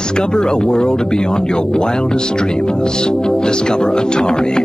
Discover a world beyond your wildest dreams. Discover Atari.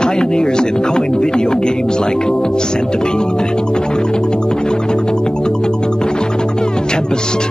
Pioneers in coin video games like Centipede, Tempest,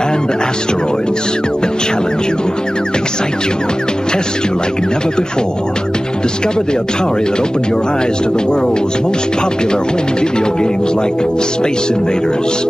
and Asteroids that challenge you, excite you, test you like never before. Discover the Atari that opened your eyes to the world's most popular home video games like Space Invaders,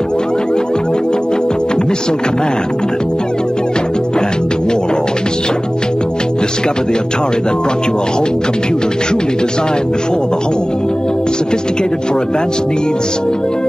Missile Command, and Warlords. Discover the Atari that brought you a home computer truly designed for the home. Sophisticated for advanced needs,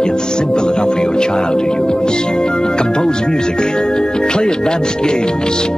yet simple enough for your child to use. Compose music, play advanced games,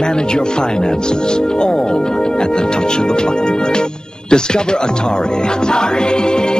manage your finances, all at the touch of a button. Discover Atari. Atari!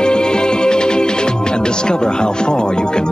And discover how far you can.